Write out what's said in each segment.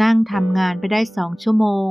นั่งทำงานไปได้สองชั่วโมง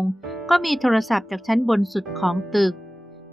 ก็มีโทรศัพท์จากชั้นบนสุดของตึก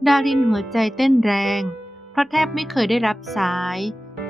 ดารินหัวใจเต้นแรง เพราะแทบไม่เคยได้รับสาย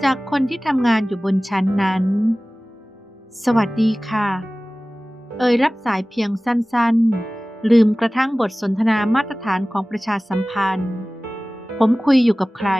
จากคนที่ทำงานอยู่บนชั้นนั้น สวัสดีค่ะ เอ่ยรับสายเพียงสั้นๆ ลืมกระทั่งบทสนทนามาตรฐานของประชาสัมพันธ์ ผมคุยอยู่กับใคร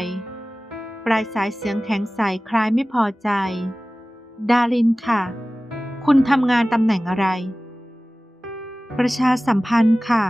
ปลายสายเสียงแข็งใสคล้ายไม่พอใจ ดารินค่ะ คุณทำงานตำแหน่งอะไร ประชาสัมพันธ์ค่ะ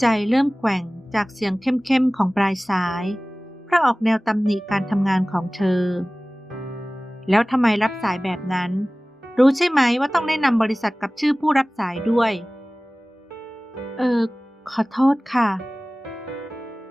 ใจเริ่มแกว่งจากเสียงเข้มๆของปลายสาย เพราะออกแนวตำหนิการทำงานของเธอ แล้วทำไมรับสายแบบนั้น รู้ใช่ไหมว่าต้องแนะนำบริษัทกับชื่อผู้รับสายด้วย เออ ขอโทษค่ะ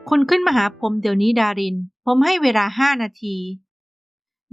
คุณขึ้นมาหาผมเดี๋ยวนี้ดาริน ผมให้เวลาห้านาที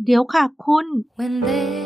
เดี๋ยวค่ะคุณ When there's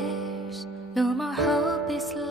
no more hope is left